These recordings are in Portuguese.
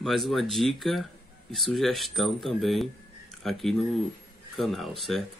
mais uma dica e sugestão também aqui no canal, certo?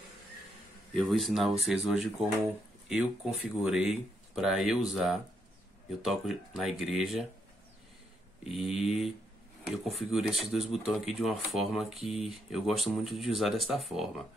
Eu vou ensinar vocês hoje como eu configurei para eu usar. Eu toco na igreja e eu configurei esses dois botões aqui de uma forma que eu gosto muito de usar desta forma.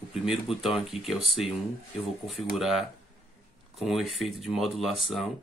O primeiro botão aqui, que é o C1, eu vou configurar com o efeito de modulação.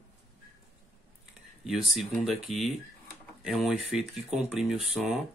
E o segundo aqui é um efeito que comprime o som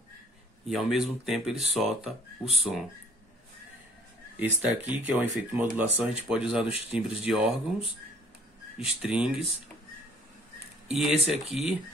e ao mesmo tempo ele solta o som. Esse daqui, que é um efeito de modulação, a gente pode usar nos timbres de órgãos, strings. E esse aqui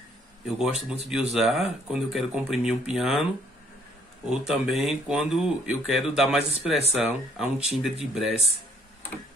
eu gosto muito de usar quando eu quero comprimir um piano ou também quando eu quero dar mais expressão a um timbre de brass.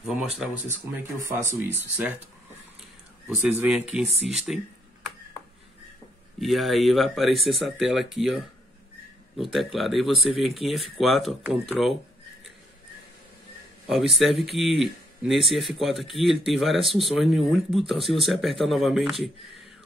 Vou mostrar a vocês como é que eu faço isso, certo? Vocês vêm aqui em System e aí vai aparecer essa tela aqui, ó, no teclado. Aí você vem aqui em F4, ó, Control. Observe que nesse F4 aqui ele tem várias funções em um único botão. Se você apertar novamente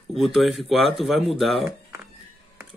o botão F4, vai mudar, ó.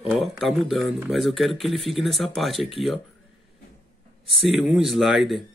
Ó, tá mudando, mas eu quero que ele fique nessa parte aqui, ó. C1 slider.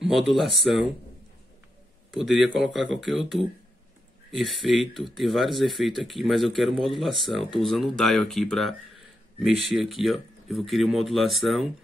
Modulação. Poderia colocar qualquer outro efeito. Tem vários efeitos aqui, mas eu quero modulação. Estou usando o dial aqui para mexer aqui, ó. Eu vou querer modulação.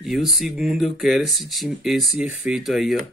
E o segundo eu quero esse, esse efeito aí, ó.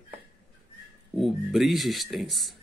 O Bridgestens,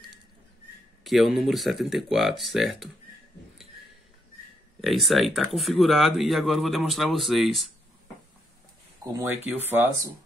que é o número 74, certo? É isso aí, tá configurado e agora eu vou demonstrar a vocês como é que eu faço,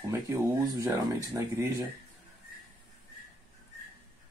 como é que eu uso geralmente na igreja.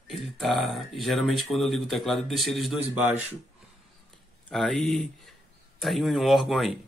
Ele tá, geralmente quando eu ligo o teclado eu deixo eles dois baixos. Aí tá aí um órgão aí.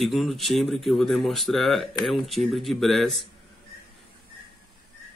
segundo timbre que eu vou demonstrar é um timbre de brass.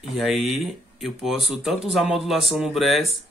E aí eu posso tanto usar modulação no brass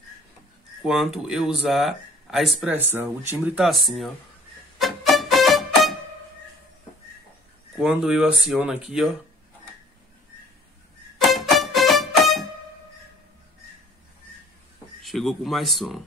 quanto eu usar a expressão. O timbre está assim, ó. Quando eu aciono aqui, ó, chegou com mais som.